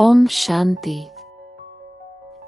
ಓಂ ಶಾಂತಿ.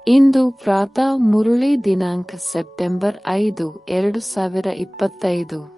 ಇಂದು ಪ್ರಾತಃ ಮುರುಳಿ ದಿನಾಂಕ ಸೆಪ್ಟೆಂಬರ್ ಐದು, ಎರಡು ಸಾವಿರ ಇಪ್ಪತ್ತೈದು.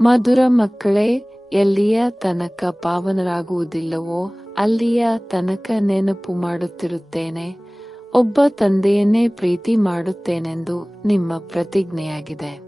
ಮಧುರ ಮಕ್ಕಳೇ, ಎಲ್ಲಿಯ ತನಕ ಪಾವನರಾಗುವುದಿಲ್ಲವೋ, ಅಲ್ಲಿಯ ತನಕ ನೆನಪು ಮಾಡುತ್ತಿರುತ್ತೇನೆ. ಒಬ್ಬ ತಂದೆಯನ್ನೇ ಪ್ರೀತಿ ಮಾಡುತ್ತೇನೆಂದು ನಿಮ್ಮ ಪ್ರತಿಜ್ಞೆಯಾಗಿದೆ.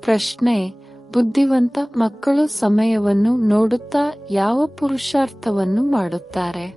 ಪ್ರಶ್ನೆ ಬುದ್ಧಿವಂತ ಮಕ್ಕಳು ಸಮಯವನ್ನು ನೋಡುತ್ತಾ ಯಾವ ಪುರುಷಾರ್ಥವನ್ನು ಮಾಡುತ್ತಾರೆ?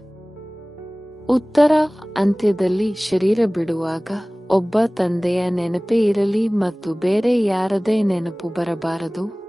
ಉತ್ತರ, ಅಂತ್ಯದಲ್ಲಿ ಶರೀರ ಬಿಡುವಾಗ ಒಬ್ಬ ತಂದೆಯ ನೆನಪೇ ಇರಲಿ ಮತ್ತು ಬೇರೆ ಯಾರದೇ ನೆನಪು ಬರಬಾರದು.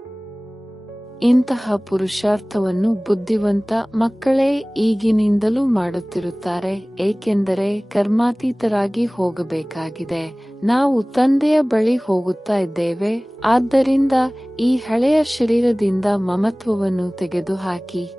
ಇಂತಹ ಪುರುಷಾರ್ಥವನ್ನು ಬುದ್ಧಿವಂತ ಮಕ್ಕಳೇ ಈಗಿನಿಂದಲೂ ಮಾಡುತ್ತಿರುತ್ತಾರೆ, ಏಕೆಂದರೆ ಕರ್ಮಾತೀತರಾಗಿ ಹೋಗಬೇಕಾಗಿದೆ. ನಾವು ತಂದೆಯ ಬಳಿ ಹೋಗುತ್ತಾ ಇದ್ದೇವೆ, ಆದ್ದರಿಂದ ಈ ಹಳೆಯ ಶರೀರದಿಂದ ಮಮತ್ವವನ್ನು ತೆಗೆದುಹಾಕಿ.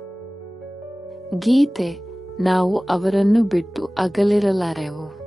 ಗೀತೆ, ನಾವು ಅವರನ್ನು ಬಿಟ್ಟು ಅಗಲಿರಲಾರೆವು.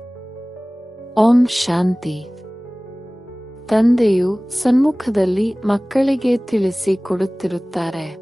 ಓಂ ಶಾಂತಿ. ತಂದೆಯು ಸನ್ಮುಖದಲ್ಲಿ ಮಕ್ಕಳಿಗೆ ತಿಳಿಸಿ ಕೊಡುತ್ತಿರುತ್ತಾರೆ.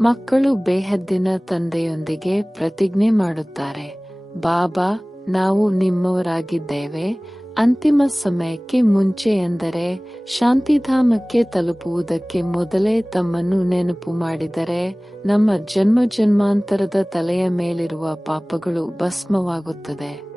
ಮಕ್ಕಳು ಬೇಹದ್ದಿನ ತಂದೆಯೊಂದಿಗೆ ಪ್ರತಿಜ್ಞೆ ಮಾಡುತ್ತಾರೆ. ಬಾಬಾ, ನಾವು ನಿಮ್ಮವರಾಗಿದ್ದೇವೆ. ಅಂತಿಮ ಸಮಯಕ್ಕೆ ಮುಂಚೆ ಎಂದರೆ ಶಾಂತಿಧಾಮಕ್ಕೆ ತಲುಪುವುದಕ್ಕೆ ಮೊದಲೇ ತಮ್ಮನ್ನು ನೆನಪು ಮಾಡಿದರೆ ನಮ್ಮ ಜನ್ಮ ಜನ್ಮಾಂತರದ ತಲೆಯ ಮೇಲಿರುವ ಪಾಪಗಳು ಭಸ್ಮವಾಗುತ್ತದೆ.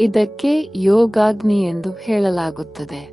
ಇದಕ್ಕೆ ಯೋಗಾಗ್ನಿ ಎಂದು ಹೇಳಲಾಗುತ್ತದೆ.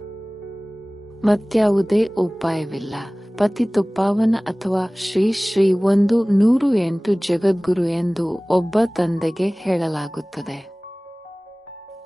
ಮತ್ಯಾವುದೇ ಉಪಾಯವಿಲ್ಲ. ಪತಿ ತುಪ್ಪಾವನ ಅಥವಾ ಶ್ರೀ ಶ್ರೀ ಒಂದು ನೂರು ಎಂಟು ಜಗದ್ಗುರು ಎಂದು ಒಬ್ಬ ತಂದೆಗೆ ಹೇಳಲಾಗುತ್ತದೆ.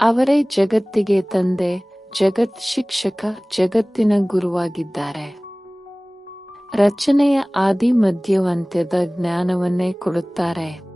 ಅವರೇ ಜಗತ್ತಿಗೆ ತಂದೆ, ಜಗತ್ ಶಿಕ್ಷಕ, ಜಗತ್ತಿನ ಗುರುವಾಗಿದ್ದಾರೆ. ರಚನೆಯ ಆದಿ ಮಧ್ಯವಂತ್ಯದ ಜ್ಞಾನವನ್ನೇ ಕೊಡುತ್ತಾರೆ.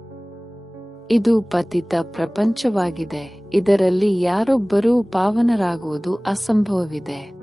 ಇದು ಪತಿತ ಪ್ರಪಂಚವಾಗಿದೆ. ಇದರಲ್ಲಿ ಯಾರೊಬ್ಬರೂ ಪಾವನರಾಗುವುದು ಅಸಂಭವವಿದೆ.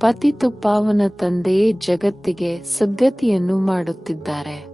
ಪತಿತು ಪಾವನ ತಂದೆಯೇ ಜಗತ್ತಿಗೆ ಸದ್ಗತಿಯನ್ನು ಮಾಡುತ್ತಿದ್ದಾರೆ.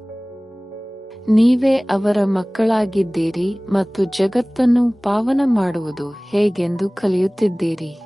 ನೀವೇ ಅವರ ಮಕ್ಕಳಾಗಿದ್ದೀರಿ ಮತ್ತು ಜಗತ್ತನ್ನು ಪಾವನ ಮಾಡುವುದು ಹೇಗೆಂದು ಕಲಿಯುತ್ತಿದ್ದೀರಿ.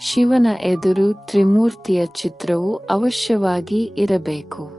ಶಿವನ ಎದುರು ತ್ರಿಮೂರ್ತಿಯ ಚಿತ್ರವು ಅವಶ್ಯವಾಗಿ ಇರಬೇಕು.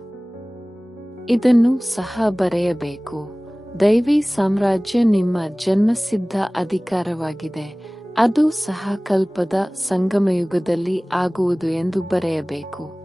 ಇದನ್ನು ಸಹ ಬರೆಯಬೇಕು. ದೈವಿ ಸಾಮ್ರಾಜ್ಯ ನಿಮ್ಮ ಜನ್ಮಸಿದ್ಧ ಅಧಿಕಾರವಾಗಿದೆ. ಅದು ಸಹ ಕಲ್ಪದ ಸಂಗಮಯುಗದಲ್ಲಿ ಆಗುವುದು ಎಂದು ಬರೆಯಬೇಕು.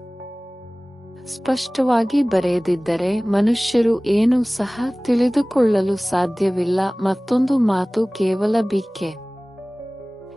ಸ್ಪಷ್ಟವಾಗಿ ಬರೆಯದಿದ್ದರೆ ಮನುಷ್ಯರು ಏನೂ ಸಹ ತಿಳಿದುಕೊಳ್ಳಲು ಸಾಧ್ಯವಿಲ್ಲ. ಮತ್ತೊಂದು ಮಾತು ಕೇವಲ ಬಿಕ್ಕೆ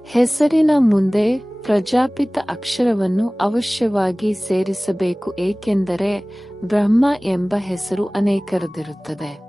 ಹೆಸರಿನ ಮುಂದೆ ಪ್ರಜಾಪಿತ ಅಕ್ಷರವನ್ನು ಅವಶ್ಯವಾಗಿ ಸೇರಿಸಬೇಕು, ಏಕೆಂದರೆ ಬ್ರಹ್ಮ ಎಂಬ ಹೆಸರು ಅನೇಕರದಿರುತ್ತದೆ.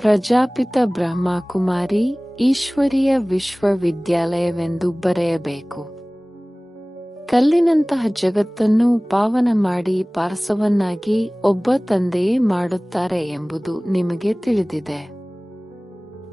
ಪ್ರಜಾಪಿತ ಬ್ರಹ್ಮಕುಮಾರಿ ಈಶ್ವರೀಯ ವಿಶ್ವವಿದ್ಯಾಲಯವೆಂದು ಬರೆಯಬೇಕು. ಕಲ್ಲಿನಂತಹ ಜಗತ್ತನ್ನು ಪಾವನ ಮಾಡಿ ಪಾರಸವನ್ನಾಗಿ ಒಬ್ಬ ತಂದೆಯೇ ಮಾಡುತ್ತಾರೆ ಎಂಬುದು ನಿಮಗೆ ತಿಳಿದಿದೆ.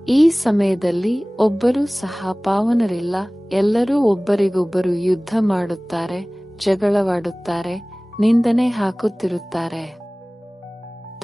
ಈ ಸಮಯದಲ್ಲಿ ಒಬ್ಬರು ಸಹ ಪಾವನರಿಲ್ಲ, ಎಲ್ಲರೂ ಒಬ್ಬರಿಗೊಬ್ಬರು ಯುದ್ಧ ಮಾಡುತ್ತಾರೆ, ಜಗಳವಾಡುತ್ತಾರೆ, ನಿಂದನೆ ಹಾಕುತ್ತಿರುತ್ತಾರೆ.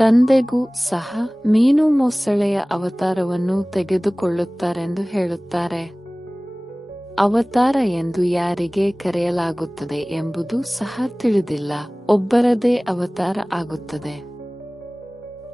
ತಂದೆಗೂ ಸಹ ಮೀನು ಮೊಸಳೆಯ ಅವತಾರವನ್ನು ತೆಗೆದುಕೊಳ್ಳುತ್ತಾರೆಂದು ಹೇಳುತ್ತಾರೆ. ಅವತಾರ ಎಂದು ಯಾರಿಗೆ ಕರೆಯಲಾಗುತ್ತದೆ ಎಂಬುದು ಸಹ ತಿಳಿದಿಲ್ಲ. ಒಬ್ಬರದೇ ಅವತಾರ ಆಗುತ್ತದೆ.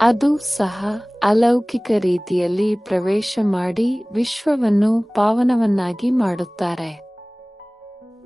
ಅದು ಸಹ ಅಲೌಕಿಕ ರೀತಿಯಲ್ಲಿ ಪ್ರವೇಶ ಮಾಡಿ ವಿಶ್ವವನ್ನು ಪಾವನವನ್ನಾಗಿ ಮಾಡುತ್ತಾರೆ.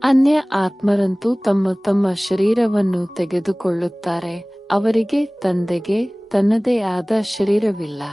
ಅನ್ಯ ಆತ್ಮರಂತೂ ತಮ್ಮ ತಮ್ಮ ಶರೀರವನ್ನು ತೆಗೆದುಕೊಳ್ಳುತ್ತಾರೆ. ಅವರಿಗೆ ತಂದೆಗೆ ತನ್ನದೇ ಆದ ಶರೀರವಿಲ್ಲ.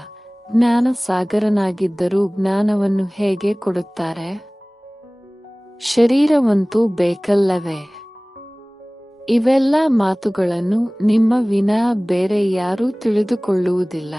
ಜ್ಞಾನ ಸಾಗರನಾಗಿದ್ದರೂ ಜ್ಞಾನವನ್ನು ಹೇಗೆ ಕೊಡುತ್ತಾರೆ? ಶರೀರವಂತೂ ಬೇಕಲ್ಲವೇ? ಇವೆಲ್ಲ ಮಾತುಗಳನ್ನು ನಿಮ್ಮ ವಿನಾ ಬೇರೆ ಯಾರೂ ತಿಳಿದುಕೊಳ್ಳುವುದಿಲ್ಲ.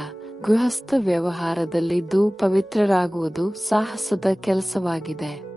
ಗೃಹಸ್ಥ ವ್ಯವಹಾರದಲ್ಲಿದ್ದು ಪವಿತ್ರರಾಗುವುದು ಸಾಹಸದ ಕೆಲಸವಾಗಿದೆ.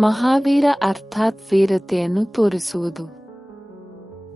ಮಹಾವೀರ ಅರ್ಥಾತ್ ವೀರತೆಯನ್ನು ತೋರಿಸುವುದು.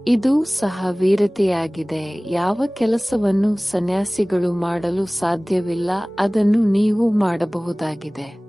ಇದು ಸಹ ವೀರತೆಯಾಗಿದೆ. ಯಾವ ಕೆಲಸವನ್ನು ಸನ್ಯಾಸಿಗಳು ಮಾಡಲು ಸಾಧ್ಯವಿಲ್ಲ, ಅದನ್ನು ನೀವು ಮಾಡಬಹುದಾಗಿದೆ.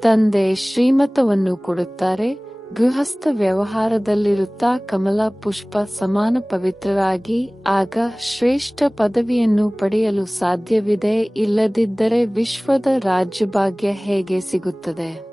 ತಂದೆ ಶ್ರೀಮತವನ್ನು ಕೊಡುತ್ತಾರೆ, ಗೃಹಸ್ಥ ವ್ಯವಹಾರದಲ್ಲಿರುತ್ತಾ ಕಮಲಾ ಪುಷ್ಪ ಸಮಾನ ಪವಿತ್ರರಾಗಿ, ಆಗ ಶ್ರೇಷ್ಠ ಪದವಿಯನ್ನು ಪಡೆಯಲು ಸಾಧ್ಯವಿದೆ, ಇಲ್ಲದಿದ್ದರೆ ವಿಶ್ವದ ರಾಜ್ಯಭಾಗ್ಯ ಹೇಗೆ ಸಿಗುತ್ತದೆ?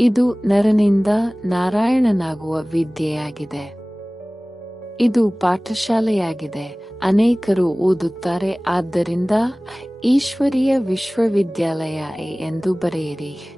ಇದು ನರನಿಂದ ನಾರಾಯಣನಾಗುವ ವಿದ್ಯೆಯಾಗಿದೆ. ಇದು ಪಾಠಶಾಲೆಯಾಗಿದೆ. ಅನೇಕರು ಓದುತ್ತಾರೆ. ಆದ್ದರಿಂದ ಈಶ್ವರೀಯ ವಿಶ್ವವಿದ್ಯಾಲಯ ಎಂದು ಬರೆಯಿರಿ.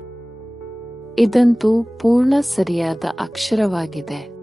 ಇದಂತೂ ಪೂರ್ಣ ಸರಿಯಾದ ಅಕ್ಷರವಾಗಿದೆ.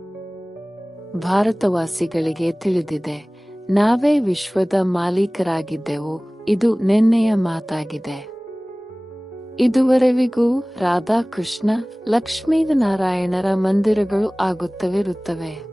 ಭಾರತವಾಸಿಗಳಿಗೆ ತಿಳಿದಿದೆ. ನಾವೇ ವಿಶ್ವದ ಮಾಲೀಕರಾಗಿದ್ದೆವು. ಇದು ನಿನ್ನೆಯ ಮಾತಾಗಿದೆ. ಇದುವರೆವಿಗೂ ರಾಧಾಕೃಷ್ಣ ಲಕ್ಷ್ಮೀನಾರಾಯಣರ ಮಂದಿರಗಳು ಆಗುತ್ತವಿರುತ್ತವೆ.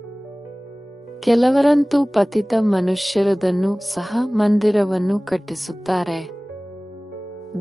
ಕೆಲವರಂತೂ ಪತಿತ ಮನುಷ್ಯರದನ್ನು ಸಹ ಮಂದಿರವನ್ನು ಕಟ್ಟಿಸುತ್ತಾರೆ.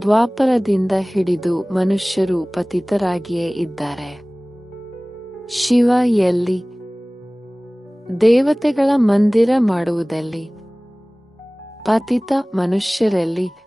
ದ್ವಾಪರದಿಂದ ಹಿಡಿದು ಮನುಷ್ಯರು ಪತಿತರಾಗಿಯೇ ಇದ್ದಾರೆ. ಶಿವ ಎಲ್ಲಿ? ದೇವತೆಗಳ ಮಂದಿರ ಮಾಡುವುದಲ್ಲಿ? ಪತಿತ ಮನುಷ್ಯರಲ್ಲಿ?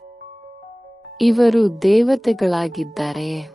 ಇವರು ದೇವತೆಗಳಾಗಿದ್ದಾರೆ.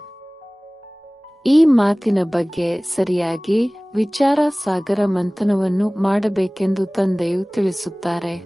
ಈ ಮಾತಿನ ಬಗ್ಗೆ ಸರಿಯಾಗಿ ವಿಚಾರ ಸಾಗರ ಮಂಥನವನ್ನು ಮಾಡಬೇಕೆಂದು ತಂದೆಯು ತಿಳಿಸುತ್ತಾರೆ.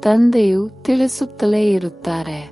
ತಂದೆಯು ತಿಳಿಸುತ್ತಲೇ ಇರುತ್ತಾರೆ.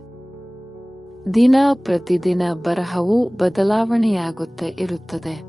ದಿನ ಪ್ರತಿದಿನ ಬರಹವು ಬದಲಾವಣೆಯಾಗುತ್ತೆ ಇರುತ್ತದೆ.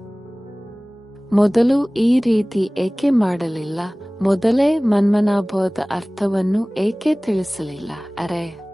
ಮೊದಲು ಈ ರೀತಿ ಏಕೆ ಮಾಡಲಿಲ್ಲ? ಮೊದಲೇ ಮನ್ಮನಾಭವದ ಅರ್ಥವನ್ನು ಏಕೆ ತಿಳಿಸಲಿಲ್ಲ? ಅರೆ!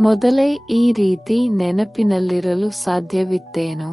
ಮೊದಲೇ ಈ ರೀತಿ ನೆನಪಿನಲ್ಲಿರಲು ಸಾಧ್ಯವಿತ್ತೇನು?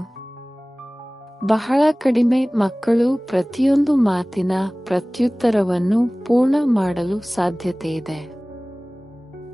ಬಹಳ ಕಡಿಮೆ ಮಕ್ಕಳು ಪ್ರತಿಯೊಂದು ಮಾತಿನ ಪ್ರತ್ಯುತ್ತರವನ್ನು ಪೂರ್ಣ ಮಾಡಲು ಸಾಧ್ಯತೆ ಇದೆ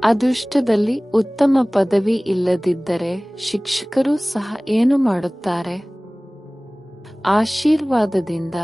ಅದೃಷ್ಟದಲ್ಲಿ ಉತ್ತಮ ಪದವಿ ಇಲ್ಲದಿದ್ದರೆ ಶಿಕ್ಷಕರು ಸಹ ಏನು ಮಾಡುತ್ತಾರೆ? ಆಶೀರ್ವಾದದಿಂದ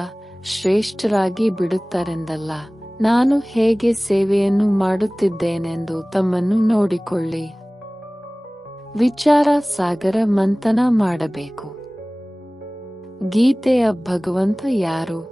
ಶ್ರೇಷ್ಠರಾಗಿ ಬಿಡುತ್ತಾರೆಂದಲ್ಲ, ನಾನು ಹೇಗೆ ಸೇವೆಯನ್ನು ಮಾಡುತ್ತಿದ್ದೇನೆಂದು ತಮ್ಮನ್ನು ನೋಡಿಕೊಳ್ಳಿ. ವಿಚಾರ ಸಾಗರ ಮಂಥನ ಮಾಡಬೇಕು. ಗೀತೆಯ ಭಗವಂತ ಯಾರು?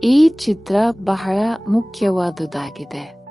ಈ ಚಿತ್ರ ಬಹಳ ಮುಖ್ಯವಾದುದಾಗಿದೆ.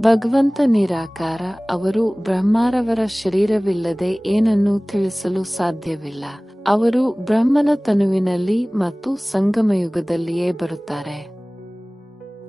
ಭಗವಂತ ನಿರಾಕಾರ ಅವರು ಬ್ರಹ್ಮಾರವರ ಶರೀರವಿಲ್ಲದೆ ಏನನ್ನು ತಿಳಿಸಲು ಸಾಧ್ಯವಿಲ್ಲ. ಅವರು ಬ್ರಹ್ಮನ ತನುವಿನಲ್ಲಿ ಮತ್ತು ಸಂಗಮಯುಗದಲ್ಲಿಯೇ ಬರುತ್ತಾರೆ.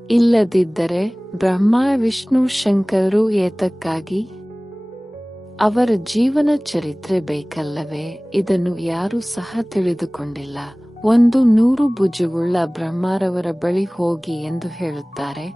ಇಲ್ಲದಿದ್ದರೆ ಬ್ರಹ್ಮ, ವಿಷ್ಣು, ಶಂಕರರು ಏತಕ್ಕಾಗಿ ಅವರ ಜೀವನ ಚರಿತ್ರೆ ಬೇಕಲ್ಲವೇ? ಇದನ್ನು ಯಾರೂ ಸಹ ತಿಳಿದುಕೊಂಡಿಲ್ಲ. ಒಂದು ನೂರು ಭುಜವುಳ್ಳ ಬ್ರಹ್ಮಾರವರ ಬಳಿ ಹೋಗಿ ಎಂದು ಹೇಳುತ್ತಾರೆ.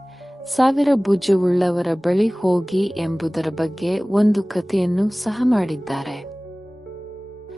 ಸಾವಿರ ಭುಜವುಳ್ಳವರ ಬಳಿ ಹೋಗಿ ಎಂಬುದರ ಬಗ್ಗೆ ಒಂದು ಕಥೆಯನ್ನು ಸಹ ಮಾಡಿದ್ದಾರೆ.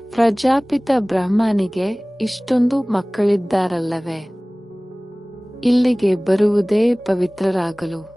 ಪ್ರಜಾಪಿತ ಬ್ರಹ್ಮನಿಗೆ ಇಷ್ಟೊಂದು ಮಕ್ಕಳಿದ್ದಾರಲ್ಲವೇ? ಇಲ್ಲಿಗೆ ಬರುವುದೇ ಪವಿತ್ರರಾಗಲು.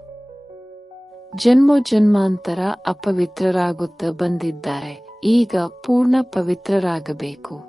ಜನ್ಮ ಜನ್ಮಾಂತರ ಅಪವಿತ್ರರಾಗುತ್ತಾ ಬಂದಿದ್ದಾರೆ. ಈಗ ಪೂರ್ಣ ಪವಿತ್ರರಾಗಬೇಕು.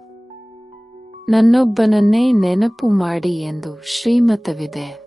ನನ್ನೊಬ್ಬನನ್ನೇ ನೆನಪು ಮಾಡಿ ಎಂದು ಶ್ರೀಮತವಿದೆ.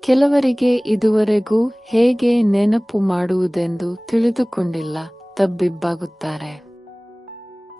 ಕೆಲವರಿಗೆ ಇದುವರೆಗೂ ಹೇಗೆ ನೆನಪು ಮಾಡುವುದೆಂದು ತಿಳಿದುಕೊಂಡಿಲ್ಲ, ತಬ್ಬಿಬ್ಬಾಗುತ್ತಾರೆ.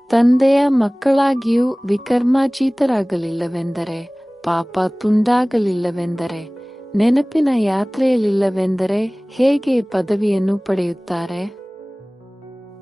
ತಂದೆಯ ಮಕ್ಕಳಾಗಿಯೂ ವಿಕರ್ಮಾಜೀತರಾಗಲಿಲ್ಲವೆಂದರೆ ಪಾಪ ತುಂಡಾಗಲಿಲ್ಲವೆಂದರೆ ನೆನಪಿನ ಯಾತ್ರೆಯಲ್ಲಿಲ್ಲವೆಂದರೆ ಹೇಗೆ ಪದವಿಯನ್ನು ಪಡೆಯುತ್ತಾರೆ?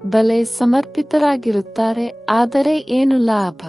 ಬಲೆ ಸಮರ್ಪಿತರಾಗಿರುತ್ತಾರೆ, ಆದರೆ ಏನು ಲಾಭ?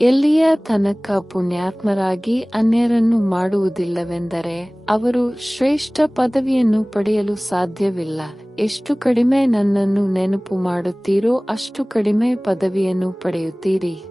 ಎಲ್ಲಿಯ ತನಕ ಪುಣ್ಯಾತ್ಮರಾಗಿ ಅನ್ಯರನ್ನು ಮಾಡುವುದಿಲ್ಲವೆಂದರೆ ಅವರು ಶ್ರೇಷ್ಠ ಪದವಿಯನ್ನು ಪಡೆಯಲು ಸಾಧ್ಯವಿಲ್ಲ. ಎಷ್ಟು ಕಡಿಮೆ ನನ್ನನ್ನು ನೆನಪು ಮಾಡುತ್ತೀರೋ ಅಷ್ಟು ಕಡಿಮೆ ಪದವಿಯನ್ನು ಪಡೆಯುತ್ತೀರಿ.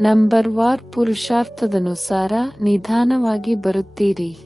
ನಂಬರ್ ವಾರ್ ಪುರುಷಾರ್ಥದನುಸಾರ ನಿಧಾನವಾಗಿ ಬರುತ್ತೀರಿ.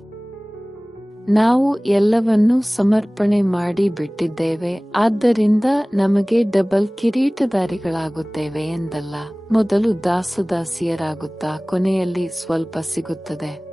ನಾವು ಎಲ್ಲವನ್ನೂ ಸಮರ್ಪಣೆ ಮಾಡಿ ಬಿಟ್ಟಿದ್ದೇವೆ, ಆದ್ದರಿಂದ ನಮಗೆ ಡಬಲ್ ಕಿರೀಟದಾರಿಗಳಾಗುತ್ತೇವೆ ಎಂದಲ್ಲ. ಮೊದಲು ದಾಸದಾಸಿಯರಾಗುತ್ತಾ ಕೊನೆಯಲ್ಲಿ ಸ್ವಲ್ಪ ಸಿಗುತ್ತದೆ.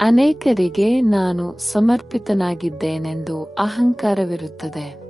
ಅನೇಕರಿಗೆ ನಾನು ಸಮರ್ಪಿತನಾಗಿದ್ದೇನೆಂದು ಅಹಂಕಾರವಿರುತ್ತದೆ.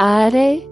ಆರೆ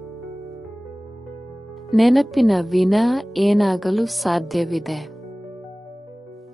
ನೆನಪಿನ ವಿನ ಏನಾಗಲು ಸಾಧ್ಯವಿದೆ.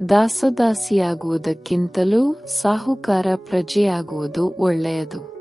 ದಾಸದಾಸಿಯಾಗುವುದಕ್ಕಿಂತಲೂ ಸಾಹುಕಾರ ಪ್ರಜೆಯಾಗುವುದು ಒಳ್ಳೆಯದು.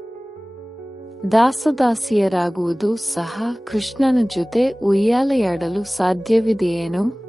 ದಾಸದಾಸಿಯರಾಗುವುದು ಸಹ ಕೃಷ್ಣನ ಜೊತೆ ಉಯ್ಯಾಲೆಯಾಡಲು ಸಾಧ್ಯವಿದೆಯೇನು?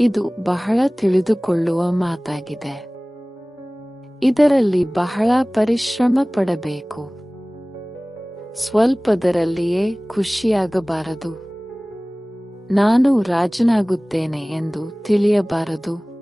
ಇದು ಬಹಳ ತಿಳಿದುಕೊಳ್ಳುವ ಮಾತಾಗಿದೆ. ಇದರಲ್ಲಿ ಬಹಳ ಪರಿಶ್ರಮ ಪಡಬೇಕು. ಸ್ವಲ್ಪದರಲ್ಲಿಯೇ ಖುಷಿಯಾಗಬಾರದು. ನಾನು ರಾಜನಾಗುತ್ತೇನೆ ಎಂದು ತಿಳಿಯಬಾರದು.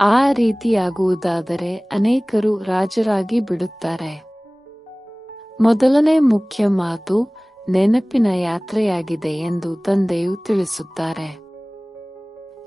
ಆ ರೀತಿಯಾಗುವುದಾದರೆ ಅನೇಕರು ರಾಜರಾಗಿ ಬಿಡುತ್ತಾರೆ. ಮೊದಲನೇ ಮುಖ್ಯ ಮಾತು ನೆನಪಿನ ಯಾತ್ರೆಯಾಗಿದೆ ಎಂದು ತಂದೆಯು ತಿಳಿಸುತ್ತಾರೆ.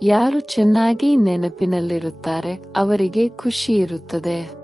ಯಾರು ಚೆನ್ನಾಗಿ ನೆನಪಿನಲ್ಲಿರುತ್ತಾರೆ ಅವರಿಗೆ ಖುಷಿ ಇರುತ್ತದೆ.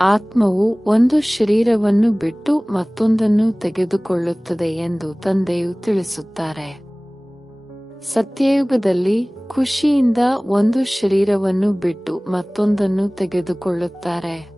ಆತ್ಮವು ಒಂದು ಶರೀರವನ್ನು ಬಿಟ್ಟು ಮತ್ತೊಂದನ್ನು ತೆಗೆದುಕೊಳ್ಳುತ್ತದೆ ಎಂದು ತಂದೆಯು ತಿಳಿಸುತ್ತಾರೆ. ಸತ್ಯಯುಗದಲ್ಲಿ ಖುಷಿಯಿಂದ ಒಂದು ಶರೀರವನ್ನು ಬಿಟ್ಟು ಮತ್ತೊಂದನ್ನು ತೆಗೆದುಕೊಳ್ಳುತ್ತಾರೆ.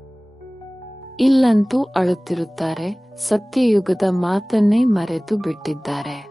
ಇಲ್ಲಂತೂ ಅಳುತ್ತಿರುತ್ತಾರೆ, ಸತ್ಯಯುಗದ ಮಾತನ್ನೇ ಮರೆತು ಬಿಟ್ಟಿದ್ದಾರೆ.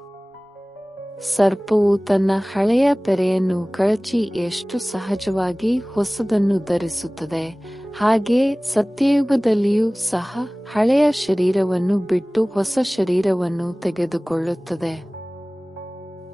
ಸರ್ಪವು ತನ್ನ ಹಳೆಯ ಪೆರೆಯನ್ನು ಕಳಚಿ ಎಷ್ಟು ಸಹಜವಾಗಿ ಹೊಸದನ್ನು ಧರಿಸುತ್ತದೆ ಹಾಗೆ ಸತ್ಯಯುಗದಲ್ಲಿಯೂ ಸಹ ಹಳೆಯ ಶರೀರವನ್ನು ಬಿಟ್ಟು ಹೊಸ ಶರೀರವನ್ನು ತೆಗೆದುಕೊಳ್ಳುತ್ತದೆ.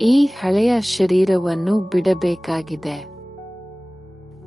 ಈ ಹಳೆಯ ಶರೀರವನ್ನು ಬಿಡಬೇಕಾಗಿದೆ.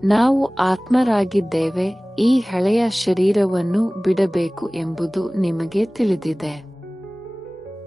ನಾವು ಆತ್ಮರಾಗಿದ್ದೇವೆ, ಈ ಹಳೆಯ ಶರೀರವನ್ನು ಬಿಡಬೇಕು ಎಂಬುದು ನಿಮಗೆ ತಿಳಿದಿದೆ.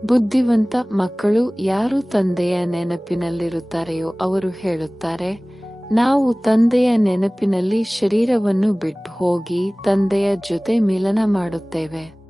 ಬುದ್ಧಿವಂತ ಮಕ್ಕಳು ಯಾರು ತಂದೆಯ ನೆನಪಿನಲ್ಲಿರುತ್ತಾರೆಯೋ ಅವರು ಹೇಳುತ್ತಾರೆ ನಾವು ತಂದೆಯ ನೆನಪಿನಲ್ಲಿ ಶರೀರವನ್ನು ಬಿಟ್ಟು ಹೋಗಿ ತಂದೆಯ ಜೊತೆ ಮಿಲನ ಮಾಡುತ್ತೇವೆ.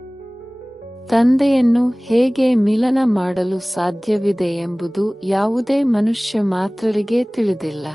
ತಂದೆಯನ್ನು ಹೇಗೆ ಮಿಲನ ಮಾಡಲು ಸಾಧ್ಯವಿದೆ ಎಂಬುದು ಯಾವುದೇ ಮನುಷ್ಯ ಮಾತ್ರರಿಗೆ ತಿಳಿದಿಲ್ಲ.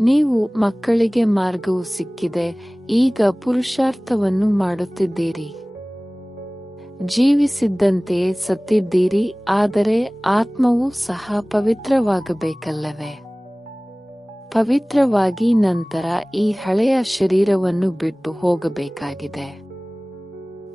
ನೀವು ಮಕ್ಕಳಿಗೆ ಮಾರ್ಗವು ಸಿಕ್ಕಿದೆ, ಈಗ ಪುರುಷಾರ್ಥವನ್ನು ಮಾಡುತ್ತಿದ್ದೀರಿ. ಜೀವಿಸಿದ್ದಂತೆಯೇ ಸತ್ತಿದ್ದೀರಿ, ಆದರೆ ಆತ್ಮವು ಸಹ ಪವಿತ್ರವಾಗಬೇಕಲ್ಲವೇ? ಪವಿತ್ರವಾಗಿ ನಂತರ ಈ ಹಳೆಯ ಶರೀರವನ್ನು ಬಿಟ್ಟು ಹೋಗಬೇಕಾಗಿದೆ.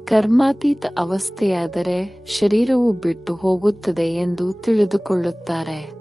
ಕರ್ಮಾತೀತ ಅವಸ್ಥೆಯಾದರೆ ಶರೀರವು ಬಿಟ್ಟು ಹೋಗುತ್ತದೆ ಎಂದು ತಿಳಿದುಕೊಳ್ಳುತ್ತಾರೆ.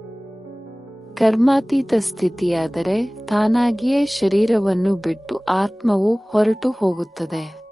ಕರ್ಮಾತೀತ ಸ್ಥಿತಿಯಾದರೆ ತಾನಾಗಿಯೇ ಶರೀರವನ್ನು ಬಿಟ್ಟು ಆತ್ಮವು ಹೊರಟು ಹೋಗುತ್ತದೆ.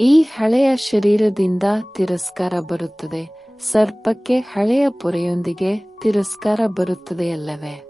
ಈ ಹಳೆಯ ಶರೀರದಿಂದ ತಿರಸ್ಕಾರ ಬರುತ್ತದೆ. ಸರ್ಪಕ್ಕೆ ಹಳೆಯ ಪೊರೆಯೊಂದಿಗೆ ತಿರಸ್ಕಾರ ಬರುತ್ತದೆಯಲ್ಲವೇ?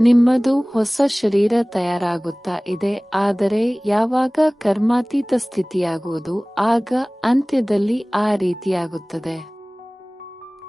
ನಿಮ್ಮದು ಹೊಸ ಶರೀರ ತಯಾರಾಗುತ್ತಾ ಇದೆ, ಆದರೆ ಯಾವಾಗ ಕರ್ಮಾತೀತ ಸ್ಥಿತಿಯಾಗುವುದು, ಆಗ ಅಂತ್ಯದಲ್ಲಿ ಆ ರೀತಿಯಾಗುತ್ತದೆ.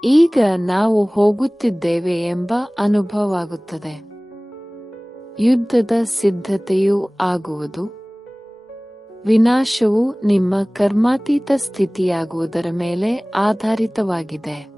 ಈಗ ನಾವು ಹೋಗುತ್ತಿದ್ದೇವೆ ಎಂಬ ಅನುಭವವಾಗುತ್ತದೆ. ಯುದ್ಧದ ಸಿದ್ಧತೆಯೂ ಆಗುವುದು. ವಿನಾಶವು ನಿಮ್ಮ ಕರ್ಮಾತೀತ ಸ್ಥಿತಿಯಾಗುವುದರ ಮೇಲೆ ಆಧಾರಿತವಾಗಿದೆ.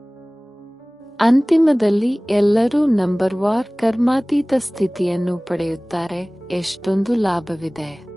ಅಂತಿಮದಲ್ಲಿ ಎಲ್ಲರೂ ನಂಬರ್ ವಾರ್ ಕರ್ಮಾತೀತ ಸ್ಥಿತಿಯನ್ನು ಪಡೆಯುತ್ತಾರೆ, ಎಷ್ಟೊಂದು ಲಾಭವಿದೆ.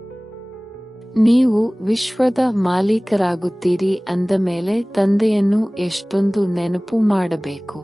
ನೀವು ವಿಶ್ವದ ಮಾಲೀಕರಾಗುತ್ತೀರಿ ಅಂದ ಮೇಲೆ ತಂದೆಯನ್ನು ಎಷ್ಟೊಂದು ನೆನಪು ಮಾಡಬೇಕು.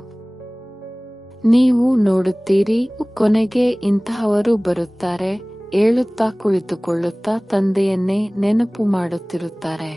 ನೀವು ನೋಡುತ್ತೀರಿ, ಕೊನೆಗೆ ಇಂತಹವರು ಬರುತ್ತಾರೆ, ಏಳುತ್ತಾ ಕುಳಿತುಕೊಳ್ಳುತ್ತಾ ತಂದೆಯನ್ನೇ ನೆನಪು ಮಾಡುತ್ತಿರುತ್ತಾರೆ.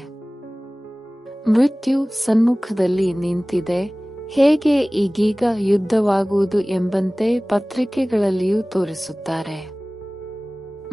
ಮೃತ್ಯು ಸನ್ಮುಖದಲ್ಲಿ ನಿಂತಿದೆ ಹೇಗೆ ಈಗೀಗ ಯುದ್ಧವಾಗುವುದು ಎಂಬಂತೆ ಪತ್ರಿಕೆಗಳಲ್ಲಿಯೂ ತೋರಿಸುತ್ತಾರೆ.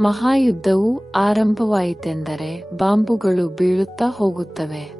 ಮಹಾಯುದ್ಧವು ಆರಂಭವಾಯಿತೆಂದರೆ ಬಾಂಬುಗಳು ಬೀಳುತ್ತಾ ಹೋಗುತ್ತವೆ.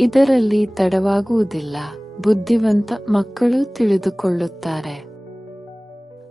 ಇದರಲ್ಲಿ ತಡವಾಗುವುದಿಲ್ಲ, ಬುದ್ಧಿವಂತ ಮಕ್ಕಳು ತಿಳಿದುಕೊಳ್ಳುತ್ತಾರೆ.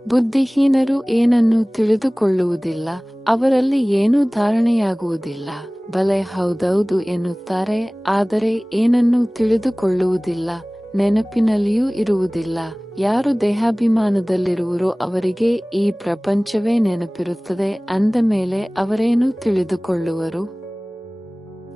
ಬುದ್ಧಿಹೀನರು ಏನನ್ನು ತಿಳಿದುಕೊಳ್ಳುವುದಿಲ್ಲ, ಅವರಲ್ಲಿ ಏನೂ ಧಾರಣೆಯಾಗುವುದಿಲ್ಲ. ಬಲೆ ಹೌದೌದು ಎನ್ನುತ್ತಾರೆ, ಆದರೆ ಏನನ್ನೂ ತಿಳಿದುಕೊಳ್ಳುವುದಿಲ್ಲ, ನೆನಪಿನಲ್ಲಿಯೂ ಇರುವುದಿಲ್ಲ. ಯಾರು ದೇಹಾಭಿಮಾನದಲ್ಲಿರುವರೋ ಅವರಿಗೆ ಈ ಪ್ರಪಂಚವೇ ನೆನಪಿರುತ್ತದೆ, ಅಂದ ಮೇಲೆ ಅವರೇನು ತಿಳಿದುಕೊಳ್ಳುವರು?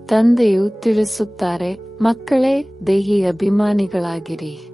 ತಂದೆಯು ತಿಳಿಸುತ್ತಾರೆ, ಮಕ್ಕಳೇ, ದೇಹಿ ಅಭಿಮಾನಿಗಳಾಗಿರಿ.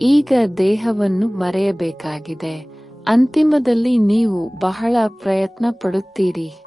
ಈಗ ದೇಹವನ್ನು ಮರೆಯಬೇಕಾಗಿದೆ. ಅಂತಿಮದಲ್ಲಿ ನೀವು ಬಹಳ ಪ್ರಯತ್ನ ಪಡುತ್ತೀರಿ.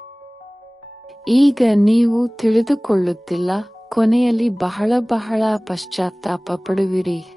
ಈಗ ನೀವು ತಿಳಿದುಕೊಳ್ಳುತ್ತಿಲ್ಲ, ಕೊನೆಯಲ್ಲಿ ಬಹಳ ಬಹಳ ಪಶ್ಚಾತ್ತಾಪ ಪಡುವಿರಿ.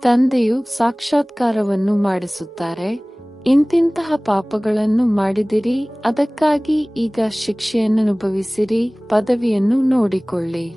ತಂದೆಯು ಸಾಕ್ಷಾತ್ಕಾರವನ್ನು ಮಾಡಿಸುತ್ತಾರೆ, ಇಂತಿಂತಹ ಪಾಪಗಳನ್ನು ಮಾಡಿದಿರಿ, ಅದಕ್ಕಾಗಿ ಈಗ ಶಿಕ್ಷೆಯನ್ನು ಅನುಭವಿಸಿರಿ ಪದವಿಯನ್ನು ನೋಡಿಕೊಳ್ಳಿ.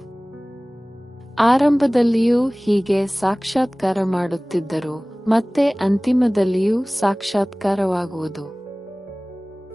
ಆರಂಭದಲ್ಲಿಯೂ ಹೀಗೆ ಸಾಕ್ಷಾತ್ಕಾರ ಮಾಡುತ್ತಿದ್ದರು, ಮತ್ತೆ ಅಂತಿಮದಲ್ಲಿಯೂ ಸಾಕ್ಷಾತ್ಕಾರವಾಗುವುದು.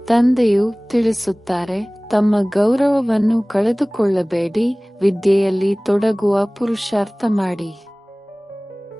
ತಂದೆಯು ತಿಳಿಸುತ್ತಾರೆ ತಮ್ಮ ಗೌರವವನ್ನು ಕಳೆದುಕೊಳ್ಳಬೇಡಿ, ವಿದ್ಯೆಯಲ್ಲಿ ತೊಡಗುವ ಪುರುಷಾರ್ಥ ಮಾಡಿ.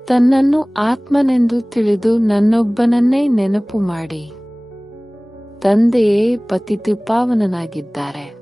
ತನ್ನನ್ನು ಆತ್ಮನೆಂದು ತಿಳಿದು ನನ್ನೊಬ್ಬನನ್ನೇ ನೆನಪು ಮಾಡಿ. ತಂದೆಯೇ ಪತಿತುಪಾವನನಾಗಿದ್ದಾರೆ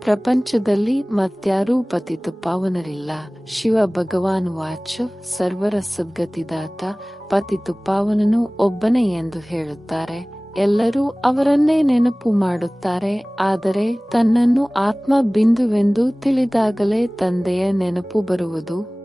ಪ್ರಪಂಚದಲ್ಲಿ ಮತ್ಯಾರೂ ಪತಿತುಪಾವನರಿಲ್ಲ ಶಿವ ಭಗವಾನ್ ವಾಚ, ಸರ್ವರ ಸದ್ಗತಿದಾತ ಪತಿತುಪಾವನನು ಒಬ್ಬನೇ ಎಂದು ಹೇಳುತ್ತಾರೆ. ಎಲ್ಲರೂ ಅವರನ್ನೇ ನೆನಪು ಮಾಡುತ್ತಾರೆ, ಆದರೆ ತನ್ನನ್ನು ಆತ್ಮ ಬಿಂದುವೆಂದು ತಿಳಿದಾಗಲೇ ತಂದೆಯ ನೆನಪು ಬರುವುದು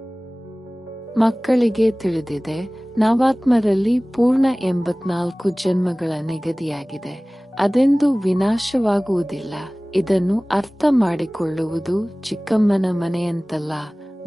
ಮಕ್ಕಳಿಗೆ ತಿಳಿದಿದೆ. ನವಾತ್ಮರಲ್ಲಿ ಪೂರ್ಣ ಎಂಬತ್ನಾಲ್ಕು ಜನ್ಮಗಳ ನಿಗದಿಯಾಗಿದೆ. ಅದೆಂದು ವಿನಾಶವಾಗುವುದಿಲ್ಲ. ಇದನ್ನು ಅರ್ಥ ಮಾಡಿಕೊಳ್ಳುವುದು ಚಿಕ್ಕಮ್ಮನ ಮನೆಯಂತಲ್ಲ.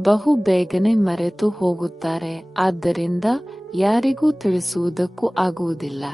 ಬಹು ಬೇಗನೆ ಮರೆತು ಹೋಗುತ್ತಾರೆ. ಆದ್ದರಿಂದ ಯಾರಿಗೂ ತಿಳಿಸುವುದಕ್ಕೂ ಆಗುವುದಿಲ್ಲ.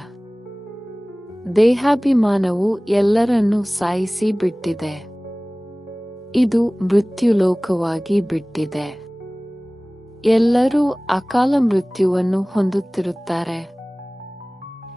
ದೇಹಾಭಿಮಾನವು ಎಲ್ಲರನ್ನೂ ಸಾಯಿಸಿ ಬಿಟ್ಟಿದೆ. ಇದು ಮೃತ್ಯುಲೋಕವಾಗಿ ಬಿಟ್ಟಿದೆ. ಎಲ್ಲರೂ ಅಕಾಲ ಮೃತ್ಯುವನ್ನು ಹೊಂದುತ್ತಿರುತ್ತಾರೆ.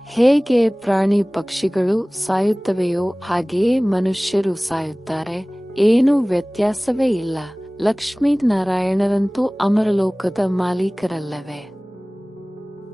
ಹೇಗೆ ಪ್ರಾಣಿ ಪಕ್ಷಿಗಳು ಸಾಯುತ್ತವೆಯೋ ಹಾಗೆಯೇ ಮನುಷ್ಯರು ಸಾಯುತ್ತಾರೆ. ಏನೂ ವ್ಯತ್ಯಾಸವೇ ಇಲ್ಲ. ಲಕ್ಷ್ಮೀ ನಾರಾಯಣರಂತೂ ಅಮರಲೋಕದ ಮಾಲೀಕರಲ್ಲವೇ.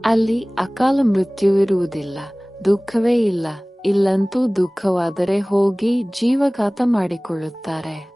ಅಲ್ಲಿ ಅಕಾಲ ಮೃತ್ಯುವಿರುವುದಿಲ್ಲ. ದುಃಖವೇ ಇಲ್ಲ, ಇಲ್ಲಂತೂ ದುಃಖವಾದರೆ ಹೋಗಿ ಜೀವಘಾತ ಮಾಡಿಕೊಳ್ಳುತ್ತಾರೆ.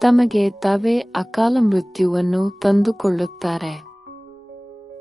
ತಮಗೆ ತಾವೇ ಅಕಾಲ ಮೃತ್ಯುವನ್ನು ತಂದುಕೊಳ್ಳುತ್ತಾರೆ.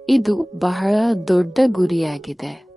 ಇದು ಬಹಳ ದೊಡ್ಡ ಗುರಿಯಾಗಿದೆ.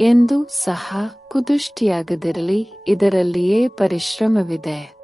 ಎಂದು ಸಹ ಕುದುಷ್ಟಿಯಾಗದಿರಲಿ, ಇದರಲ್ಲಿಯೇ ಪರಿಶ್ರಮವಿದೆ.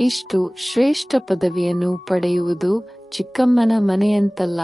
ಇಷ್ಟು ಶ್ರೇಷ್ಠ ಪದವಿಯನ್ನು ಪಡೆಯುವುದು ಚಿಕ್ಕಮ್ಮನ ಮನೆಯಂತಲ್ಲ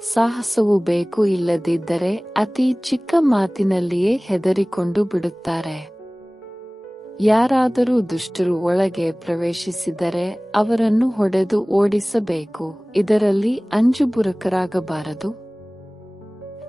ಸಾಹಸವು ಬೇಕು ಇಲ್ಲದಿದ್ದರೆ ಅತಿ ಚಿಕ್ಕ ಮಾತಿನಲ್ಲಿಯೇ ಹೆದರಿಕೊಂಡು ಬಿಡುತ್ತಾರೆ. ಯಾರಾದರೂ ದುಷ್ಟರು ಒಳಗೆ ಪ್ರವೇಶಿಸಿದರೆ ಅವರನ್ನು ಹೊಡೆದು ಓಡಿಸಬೇಕು, ಇದರಲ್ಲಿ ಅಂಜುಬುರಕರಾಗಬಾರದು.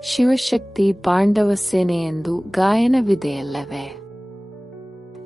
ಶಿವಶಕ್ತಿ ಪಾಂಡವ ಸೇನೆ ಎಂದು ಗಾಯನವಿದೆಯಲ್ಲವೇ?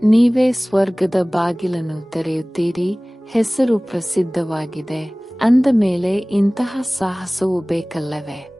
ನೀವೇ ಸ್ವರ್ಗದ ಬಾಗಿಲನ್ನು ತೆರೆಯುತ್ತೀರಿ, ಹೆಸರು ಪ್ರಸಿದ್ಧವಾಗಿದೆ. ಅಂದ ಮೇಲೆ ಇಂತಹ ಸಾಹಸವು ಬೇಕಲ್ಲವೇ?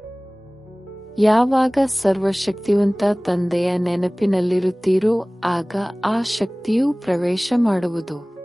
ಯಾವಾಗ ಸರ್ವಶಕ್ತಿವಂತ ತಂದೆಯ ನೆನಪಿನಲ್ಲಿರುತ್ತೀರೋ ಆಗ ಆ ಶಕ್ತಿಯು ಪ್ರವೇಶ ಮಾಡುವುದು.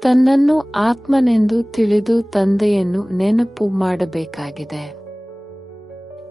ತನ್ನನ್ನು ಆತ್ಮನೆಂದು ತಿಳಿದು ತಂದೆಯನ್ನು ನೆನಪು ಮಾಡಬೇಕಾಗಿದೆ.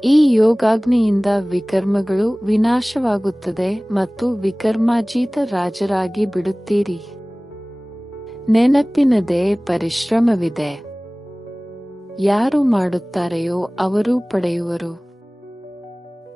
ಈ ಯೋಗಾಗ್ನಿಯಿಂದ ವಿಕರ್ಮಗಳು ವಿನಾಶವಾಗುತ್ತದೆ ಮತ್ತು ವಿಕರ್ಮಾಜೀತ ರಾಜರಾಗಿ ಬಿಡುತ್ತೀರಿ. ನೆನಪಿನದೇ ಪರಿಶ್ರಮವಿದೆ. ಯಾರು ಮಾಡುತ್ತಾರೆಯೋ ಅವರು ಪಡೆಯುವರು.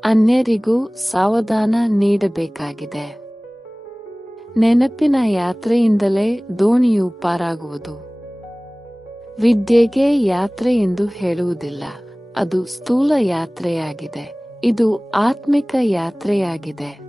ಅನ್ಯರಿಗೂ ಸಾವಧಾನ ನೀಡಬೇಕಾಗಿದೆ. ನೆನಪಿನ ಯಾತ್ರೆಯಿಂದಲೇ ದೋಣಿಯು ಪಾರಾಗುವುದು. ವಿದ್ಯೆಗೆ ಯಾತ್ರೆ ಎಂದು ಹೇಳುವುದಿಲ್ಲ. ಅದು ಸ್ಥೂಲ ಯಾತ್ರೆಯಾಗಿದೆ. ಇದು ಆತ್ಮಿಕ ಯಾತ್ರೆಯಾಗಿದೆ.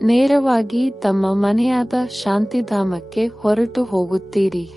ನೇರವಾಗಿ ತಮ್ಮ ಮನೆಯಾದ ಶಾಂತಿಧಾಮಕ್ಕೆ ಹೊರಟು ಹೋಗುತ್ತೀರಿ.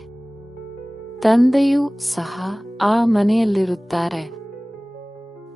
ತಂದೆಯೂ ಸಹ ಆ ಮನೆಯಲ್ಲಿರುತ್ತಾರೆ.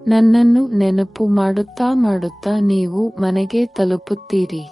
ನನ್ನನ್ನು ನೆನಪು ಮಾಡುತ್ತಾ ಮಾಡುತ್ತಾ ನೀವು ಮನೆಗೆ ತಲುಪುತ್ತೀರಿ.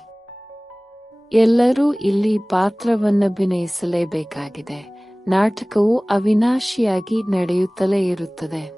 ಎಲ್ಲರೂ ಇಲ್ಲಿ ಪಾತ್ರವನ್ನಭಿನಯಿಸಲೇಬೇಕಾಗಿದೆ ನಾಟಕವು ಅವಿನಾಶಿಯಾಗಿ ನಡೆಯುತ್ತಲೇ ಇರುತ್ತದೆ.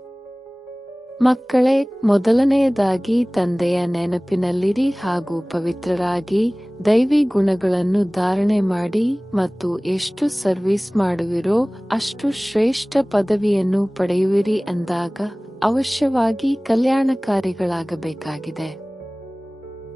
ಮಕ್ಕಳೇ, ಮೊದಲನೆಯದಾಗಿ ತಂದೆಯ ನೆನಪಿನಲ್ಲಿರಿ ಹಾಗೂ ಪವಿತ್ರರಾಗಿ ದೈವಿ ಗುಣಗಳನ್ನು ಧಾರಣೆ ಮಾಡಿ ಮತ್ತು ಎಷ್ಟು ಸರ್ವಿಸ್ ಮಾಡುವಿರೋ ಅಷ್ಟು ಶ್ರೇಷ್ಠ ಪದವಿಯನ್ನು ಪಡೆಯುವಿರಿ ಅಂದಾಗ ಅವಶ್ಯವಾಗಿ ಕಲ್ಯಾಣಕಾರಿಗಳಾಗಬೇಕಾಗಿದೆ.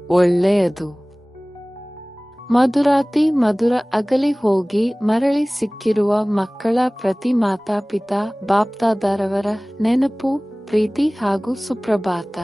ಒಳ್ಳೆಯದು. ಮಧುರಾತಿ ಮಧುರ ಅಗಲಿ ಹೋಗಿ ಮರಳಿ ಸಿಕ್ಕಿರುವ ಮಕ್ಕಳ ಪ್ರತಿ ಮಾತಾಪಿತಾ, ಬಾಪ್ತಾದಾರವರ ನೆನಪು ಪ್ರೀತಿ ಹಾಗೂ ಸುಪ್ರಭಾತ.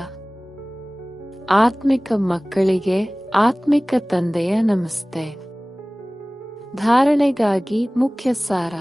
ಆತ್ಮಿಕ ಮಕ್ಕಳಿಗೆ ಆತ್ಮಿಕ ತಂದೆಯ ನಮಸ್ತೆ. ಧಾರಣೆಗಾಗಿ ಮುಖ್ಯ ಸಾರ.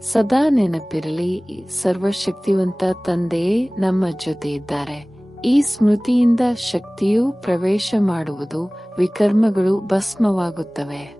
ಸದಾ ನೆನಪಿರಲಿ ಸರ್ವಶಕ್ತಿವಂತ ತಂದೆಯೇ ನಮ್ಮ ಜೊತೆ ಇದ್ದಾರೆ. ಈ ಸ್ಮೃತಿಯಿಂದ ಶಕ್ತಿಯು ಪ್ರವೇಶ ಮಾಡುವುದು ವಿಕರ್ಮಗಳು ಭಸ್ಮವಾಗುತ್ತವೆ.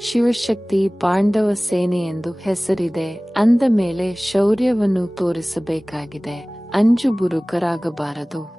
ಶಿವಶಕ್ತಿ ಪಾಂಡವ ಸೇನೆ ಎಂದು ಹೆಸರಿದೆ. ಅಂದ ಮೇಲೆ ಶೌರ್ಯವನ್ನು ತೋರಿಸಬೇಕಾಗಿದೆ. ಅಂಜುಬುರುಕರಾಗಬಾರದು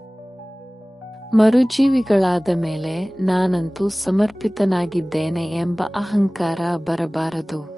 ಮರುಜೀವಿಗಳಾದ ಮೇಲೆ ನಾನಂತೂ ಸಮರ್ಪಿತನಾಗಿದ್ದೇನೆ ಎಂಬ ಅಹಂಕಾರ ಬರಬಾರದು.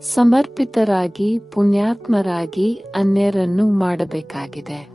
ಸಮರ್ಪಿತರಾಗಿ, ಪುಣ್ಯಾತ್ಮರಾಗಿ ಅನ್ಯರನ್ನು ಮಾಡಬೇಕಾಗಿದೆ.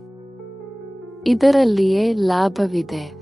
ಇದರಲ್ಲಿಯೇ ಲಾಭವಿದೆ.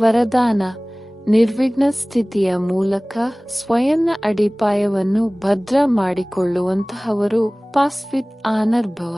ವರದಾನ ನಿರ್ವಿಘ್ನ ಸ್ಥಿತಿಯ ಮೂಲಕ ಸ್ವಯಂ ಅಡಿಪಾಯವನ್ನು ಭದ್ರ ಮಾಡಿಕೊಳ್ಳುವಂತಹವರು ಪಾಸ್ವಿತ್ ಆನರ್ಭವ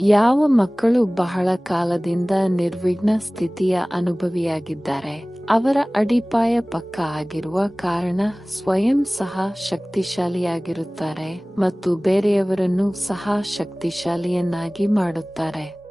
ಯಾವ ಮಕ್ಕಳು ಬಹಳ ಕಾಲದಿಂದ ನಿರ್ವಿಘ್ನ ಸ್ಥಿತಿಯ ಅನುಭವಿಯಾಗಿದ್ದಾರೆ, ಅವರ ಅಡಿಪಾಯ ಪಕ್ಕ ಆಗಿರುವ ಕಾರಣ ಸ್ವಯಂ ಸಹ ಶಕ್ತಿಶಾಲಿಯಾಗಿರುತ್ತಾರೆ ಮತ್ತು ಬೇರೆಯವರನ್ನು ಸಹ ಶಕ್ತಿಶಾಲಿಯನ್ನಾಗಿ ಮಾಡುತ್ತಾರೆ.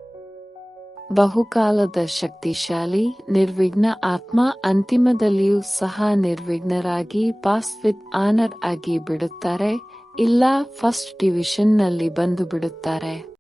ಬಹುಕಾಲದ ಶಕ್ತಿಶಾಲಿ, ನಿರ್ವಿಘ್ನ ಆತ್ಮ ಅಂತಿಮದಲ್ಲಿಯೂ ಸಹ ನಿರ್ವಿಘ್ನರಾಗಿ ಪಾಸ್ ವಿತ್ ಆನರ್ ಆಗಿ ಬಿಡುತ್ತಾರೆ, ಇಲ್ಲ ಫಸ್ಟ್ ಡಿವಿಷನ್ನಲ್ಲಿ ಬಂದು ಬಿಡುತ್ತಾರೆ.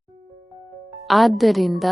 ಆದ್ದರಿಂದ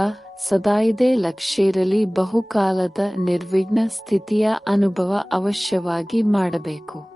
ಸದಾ ಇದೇ ಇರಲಿ, ಬಹುಕಾಲದ ನಿರ್ವಿಘ್ನ ಸ್ಥಿತಿಯ ಅನುಭವ ಅವಶ್ಯವಾಗಿ ಮಾಡಬೇಕು.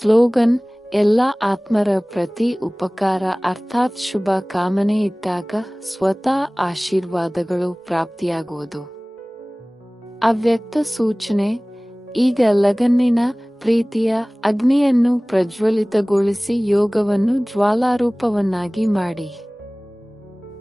ಸ್ಲೋಗನ್ ಎಲ್ಲ ಆತ್ಮರ ಪ್ರತಿ ಉಪಕಾರ ಅರ್ಥಾತ್ ಶುಭ ಕಾಮನೆ ಇದ್ದಾಗ ಸ್ವತಃ ಆಶೀರ್ವಾದಗಳು ಪ್ರಾಪ್ತಿಯಾಗುವುದು. ಅವ್ಯಕ್ತ ಸೂಚನೆ, ಈಗ ಲಗನ್ನಿನ ಪ್ರೀತಿಯ ಅಗ್ನಿಯನ್ನು ಪ್ರಜ್ವಲಿತಗೊಳಿಸಿ ಯೋಗವನ್ನು ಜ್ವಾಲಾರೂಪವನ್ನಾಗಿ ಮಾಡಿ.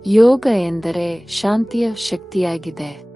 ಯೋಗ ಎಂದರೆ ಶಾಂತಿಯ ಶಕ್ತಿಯಾಗಿದೆ.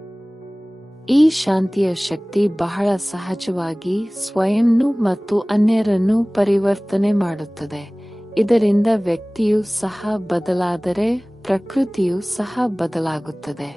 ಈ ಶಾಂತಿಯ ಶಕ್ತಿ ಬಹಳ ಸಹಜವಾಗಿ ಸ್ವಯಂನು ಮತ್ತು ಅನ್ಯರನ್ನು ಪರಿವರ್ತನೆ ಮಾಡುತ್ತದೆ. ಇದರಿಂದ ವ್ಯಕ್ತಿಯು ಸಹ ಬದಲಾದರೆ ಪ್ರಕೃತಿಯು ಸಹ ಬದಲಾಗುತ್ತದೆ.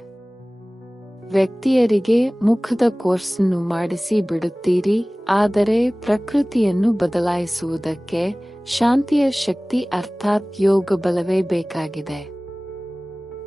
ವ್ಯಕ್ತಿಯರಿಗೆ ಮುಖದ ಕೋರ್ಸನ್ನು ಮಾಡಿಸಿ ಬಿಡುತ್ತೀರಿ, ಆದರೆ ಪ್ರಕೃತಿಯನ್ನು ಬದಲಾಯಿಸುವುದಕ್ಕೆ ಶಾಂತಿಯ ಶಕ್ತಿ ಅರ್ಥಾತ್ ಯೋಗ ಬಲವೇ ಬೇಕಾಗಿದೆ.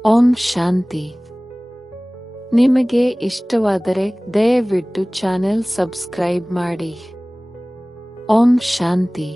ಓಂ ಶಾಂತಿ. ನಿಮಗೆ ಇಷ್ಟವಾದರೆ ದಯವಿಟ್ಟು ಚಾನೆಲ್ ಸಬ್ಸ್ಕ್ರೈಬ್ ಮಾಡಿ. ಓಂ ಶಾಂತಿ.